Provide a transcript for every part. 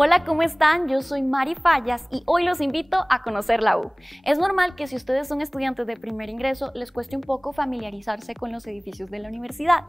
Hola, ¿cómo están? Yo soy Mari Fallas y hoy los invito a conocer la U. Es normal que si ustedes son estudiantes de primer ingreso les cueste un poco familiarizarse con los edificios de la universidad,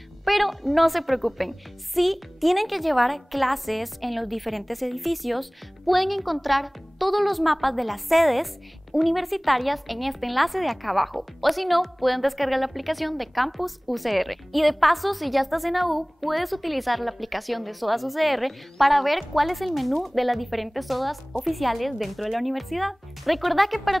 pero no se preocupen. Si tienen que llevar clases en los diferentes edificios, pueden encontrar todos los mapas de las sedes universitarias en este enlace de acá abajo. O si no, pueden descargar la aplicación de Campus UCR. Y de paso, si ya estás en AU, puedes utilizar la aplicación de Sodas UCR para ver cuál es el menú de las diferentes sodas oficiales dentro de la universidad. Recuerda que para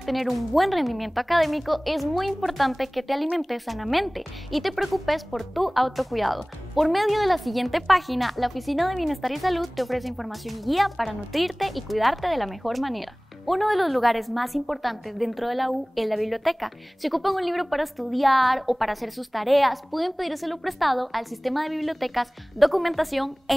tener un buen rendimiento académico es muy importante que te alimentes sanamente y te preocupes por tu autocuidado. Por medio de la siguiente página, la Oficina de Bienestar y Salud te ofrece información y guía para nutrirte y cuidarte de la mejor manera. Uno de los lugares más importantes dentro de la U es la biblioteca. Si ocupan un libro para estudiar o para hacer sus tareas, pueden pedírselo prestado al sistema de bibliotecas, documentación e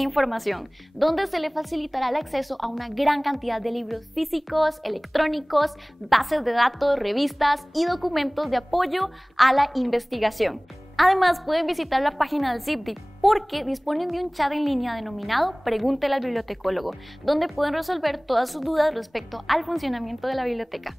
información, donde se le facilitará el acceso a una gran cantidad de libros físicos, electrónicos, bases de datos, revistas y documentos de apoyo a la investigación. Además, pueden visitar la página del ZipDip porque disponen de un chat en línea denominado Pregúntele al bibliotecólogo, donde pueden resolver todas sus dudas respecto al funcionamiento de la biblioteca.